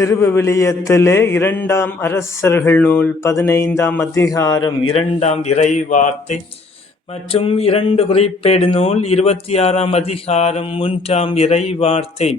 திருவிவிலியத்திலே இரண்டாம் அரசர்கள் நூல் பதினைந்தாம் அதிகாரம் இரண்டாம் இறை வார்த்தை மற்றும் இரண்டு குறிப்பேடு நூல் இருபத்தி ஆறாம் அதிகாரம் மூன்றாம் இறை வார்த்தை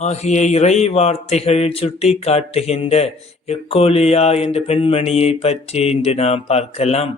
ஆகிய இறை வார்த்தைகள் சுட்டி காட்டுகின்ற எக்கோலியா என்ற பெண்மணியை பற்றி இன்று நாம் பார்க்கலாம்.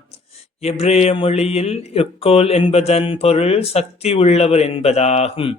எப்ரேய மொழியில் எக்கோல் என்பதன் பொருள் சக்தி உள்ளவர் என்பதாகும்.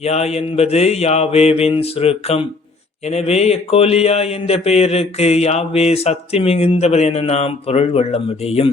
யா என்பது யாவேவின் சுருக்கம். எனவே எக்கோலியா என்ற பெயருக்கு யாவே சக்தி மிகுந்தவர் என நாம் பொருள் கொள்ள முடியும்.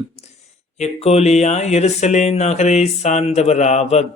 எக்கோலியா எருசலேம் நகரை சார்ந்தவர் ஆவர்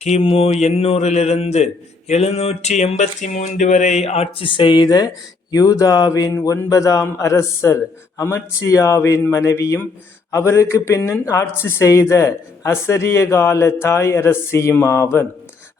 கிமு எண்ணூறிலிருந்து எழுநூற்றி எண்பத்தி மூன்று வரை ஆட்சி செய்த யூதாவின் ஒன்பதாம் அரசர் அமர்சியாவின் மனைவியும் அவருக்கு பின்னன் ஆட்சி செய்த அசரிய கால தாய் அரசியும் ஆவர்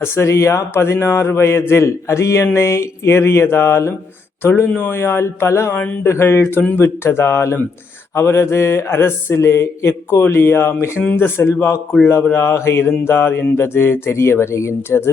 அசரியா பதினாறு வயதில் அரியணை ஏறியதாலும் தொழுநோயால் பல ஆண்டுகள் துன்புற்றதாலும் அவரது அரசிலே எக்கோலியா மிகுந்த செல்வாக்குள்ளவராக இருந்தார் என்பது தெரிய வருகின்றது.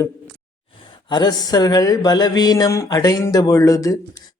அரசர்கள் பலவீனம் அடைந்த பொழுது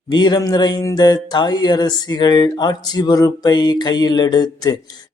வீரம் நிறைந்த தாய் அரசிகள் ஆட்சி பொறுப்பை கையில் எடுத்து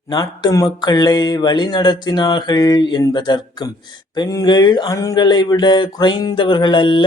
நாட்டு மக்களை வழிநடத்தினார்கள் என்பதற்கும் பெண்கள் ஆண்களை விட குறைந்தவர்கள் அல்ல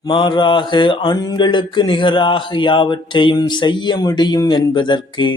மாறாக ஆண்களுக்கு நிகராக யாவற்றையும் செய்ய முடியும் என்பதற்கு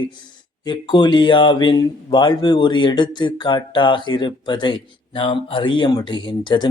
எக்கோலியாவின் வாழ்வு ஒரு எடுத்துக்காட்டாக இருப்பதை நாம் அறிய முடிகின்றது.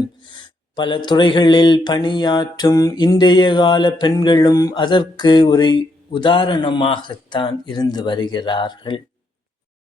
பல துறைகளில் பணியாற்றும் இன்றைய கால பெண்களும் அதற்கு ஒரு உதாரணமாகத்தான் இருந்து வருகிறார்கள்.